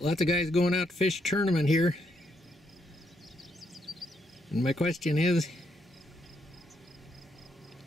lots of guys going out to fish tournament here. And my question is,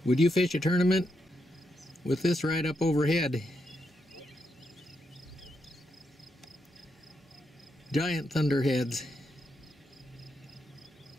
would you fish a tournament with this right up overhead? Giant thunderheads.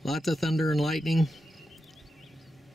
Lots of thunder and lightning.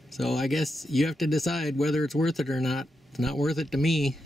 So I guess you have to decide whether it's worth it or not. It's not worth it to me.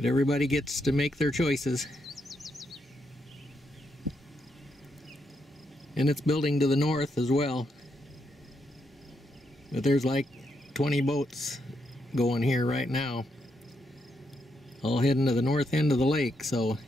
But everybody gets to make their choices. And it's building to the north as well. But there's like 20 boats going here right now. All heading to the north end of the lake, so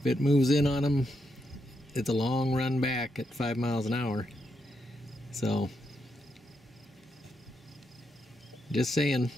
if it moves in on them, it's a long run back at five miles an hour. So, just saying.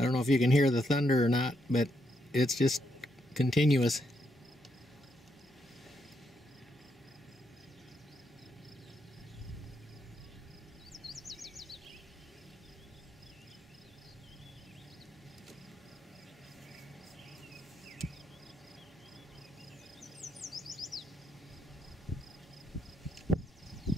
I don't know if you can hear the thunder or not, but it's just continuous.